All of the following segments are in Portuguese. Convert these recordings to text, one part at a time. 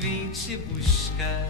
te buscar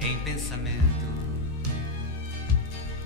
em pensamento.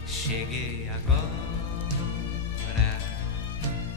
Cheguei agora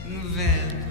no vento.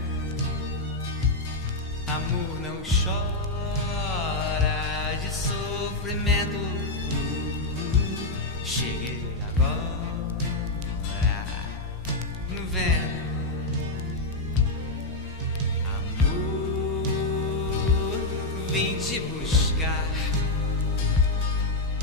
Vim te buscar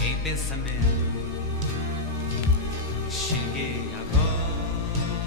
em pensamento. Cheguei agora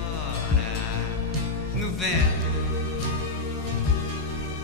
no vento.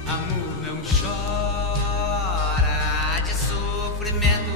Amor não chora de sofrimento.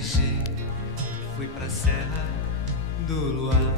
Viajei, fui pra Serra do Luar.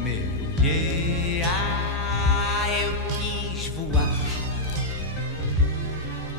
Mergulhei, ah, eu quis voar.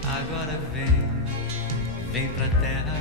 Agora vem, vem pra terra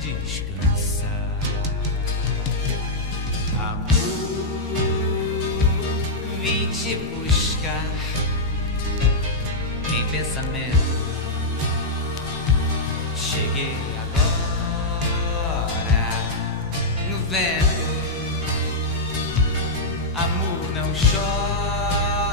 descansar. Amor, vim te buscar em pensamento. Cheguei agora no vento. Amor não chora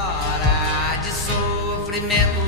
de sofrimento.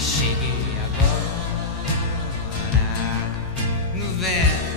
Cheguei agora no vento.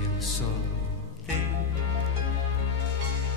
Eu tenho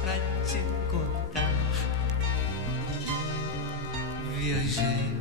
pra te contar. Viajei,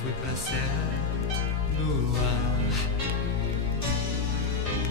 fui pra Serra do Luar.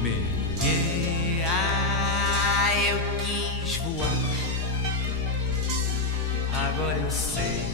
Mergulhei, ah, eu quis voar. Agora eu sei,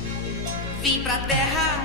vim pra terra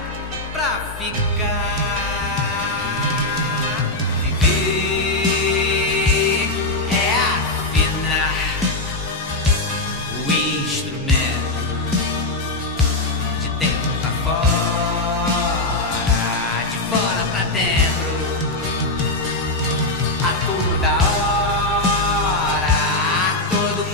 pra ficar.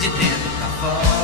De dentro pra fora.